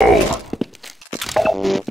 you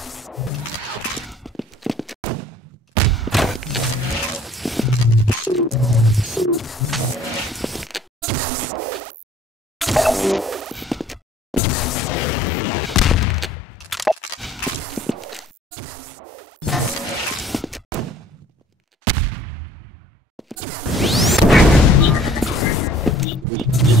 Thank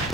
you.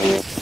Bye.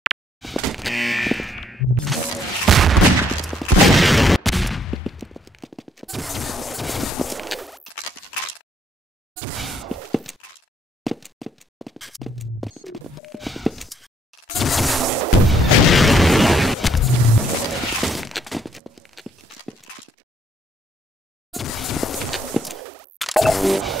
Bye.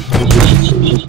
Thank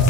you.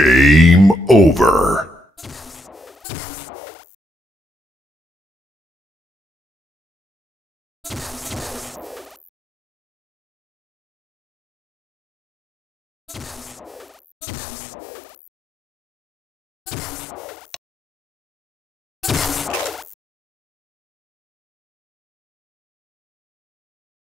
Game over.